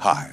Hi.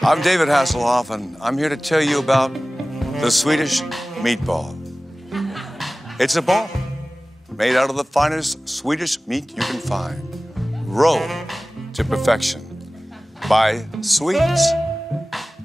I'm David Hasselhoff, and I'm here to tell you about the Swedish meatball. It's a ball made out of the finest Swedish meat you can find, rolled to perfection by Swedes.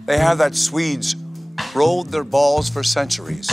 They have that Swedes rolled their balls for centuries.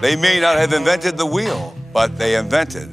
They may not have invented the wheel, but they invented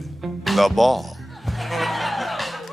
the ball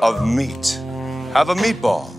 of meat. Have a meatball.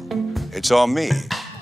It's on me.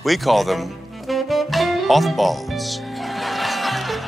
We call them Hoff balls.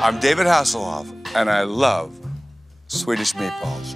I'm David Hasselhoff, and I love Swedish meatballs.